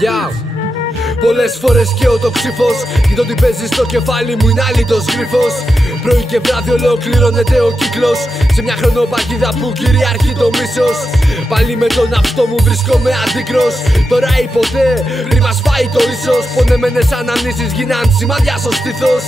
Ya, Πολλές φορές και το ψήφο Και το τι παίζει στο κεφάλι μου είναι άλυτος γρήφο. Πρωί και βράδυ ολοκληρώνεται ο κύκλος Σε μια χρονοπαγίδα που κυριαρχεί το μίσος. Πάλι με τον αυτό μου βρίσκομαι αντίκρος. Τώρα ή ποτέ πριν μας φάει το ίσως. Πονεμένες αναμνήσεις γίναν σημάδια στο στήθος.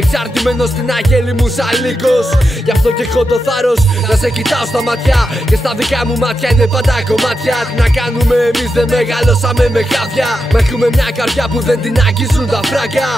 Εξαρτημένος στην αγέλη μου σαν λύκος. Γι' αυτό και έχω το θάρρος να σε κοιτάω στα μάτια. Και στα δικά μου μάτια είναι πάντα κομμάτια. Τι να κάνουμε εμείς δεν μεγαλώσαμε με χάδια. Μα έχουμε μια καρδιά που δεν την αγγίζουν τα φράγκα.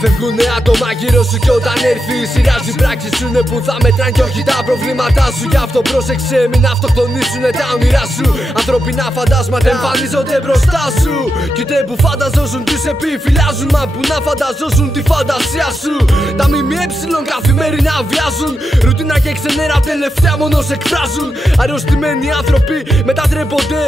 Φεύγουνε άτομα γύρω σου και όταν έρθει η σειρά σου οι πράξει σου είναι που θα μετράνε και όχι τα προβλήματά σου. Γι' αυτό πρόσεξε, μην αυτοκτονήσουνε τα όνειρά σου. Ανθρωπινά φαντάσματα εμφανίζονται μπροστά σου. Κι ούτε που φανταζόσουν τους επιφυλάζουν. Μα που να φανταζόσουν τη φαντασία σου. Τα ΜΜΕ καθημερινά βιάζουν. Ρουτίνα και ξενέρα τελευταία μόνο σε εκφράζουν. Αρρωστημένοι άνθρωποι μετατρέπονται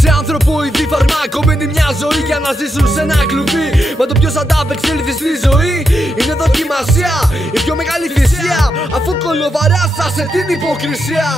σε άνθρωπο ήδη φαρμάκο. μια ζωή για να ζήσουν σε ένα κλουβί. Μα το ποιος ανταπεξέλθει στη ζωή είναι δοκιμασία. Η πιο μεγάλη θυσία. Αφού κολοβαρά σε την υποκρισία.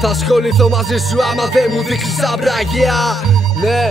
Θα ασχοληθώ μαζί σου άμα δεν μου δείξεις σαν πραγία. Ναι.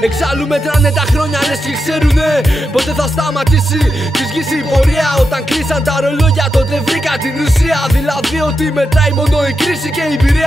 Εξάλλου μετράνε τα χρόνια λες και ξέρουνε Πότε θα σταματήσει τη γης η πορεία Όταν κλείσαν τα ρολόγια τότε βρήκα την ουσία Δηλαδή ότι μετράει μόνο η κρίση και η πυρία Πολλοί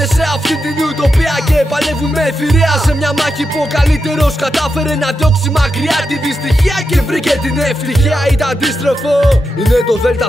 ενταχθήκανε σε αυτή την ουτοπία Και παλεύουν με ευφυρία Σε μια μάχη που ο καλύτερος κατάφερε να διώξει μακριά τη δυστυχία Και βρήκε την ευτυχία. Ήταν αντίστροφο. Είναι το ΔΕΛΤΑ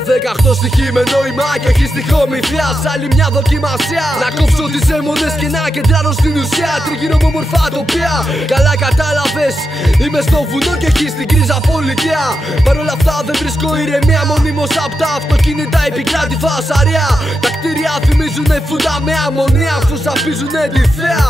18 στοιχεί με νόημα Και έχει στοιχομηθεία Σ' άλλη μια δοκιμασία. Να κόψω τις αίμονες και να κεντράρω στην ουσία. Τριγύρω μου μορφά τοπία. Καλά κατάλαβες. Είμαι στο βουνό και εκεί στην κρίζα πολιτεία Παρ' όλα αυτά δεν βρίσκω ηρεμία. Μονίμως απ' τα αυτοκίνητα επικράτη φασαρία. Τα κτίρια θυμίζουνε φούντα με αμμονία Αφού σαπίζουνε τη θέα.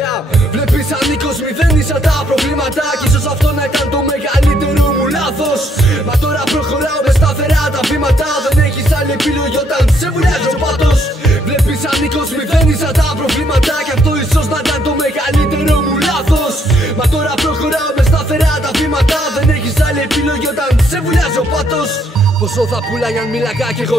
Yeah. Βλέπεις ανήκος μηδένισα τα προβλήματα. Κι ίσως αυτό να ήταν το μεγαλύτερο μου λάθος. Μα τώρα προχωράω με σταθερά τα βήματα. Δεν έχεις άλλη επιλογή όταν σε βουλιάζει ο πάτος. Βλέπεις ανήκος μηδένισα τα προβλήματα. Κι αυτό ίσως να ήταν το μεγαλύτερο μου λάθος. Μα τώρα προχωράω με σταθερά τα βήματα. Δεν έχεις άλλη επιλογή όταν σε βουλιάζει ο πάτος Πόσο θα πουλάει αν μίλαγα κι εγώ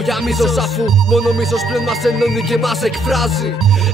για μίσος Αφού μόνο μίσος πλέον μας ενώνει και μας εκφράζει.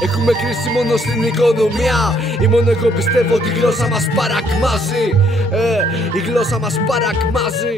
Έχουμε κρίση μόνο στην οικονομία. Ή μόνο εγώ πιστεύω ότι η γλώσσα μας παρακμάζει. Ε, η γλώσσα μας παρακμάζει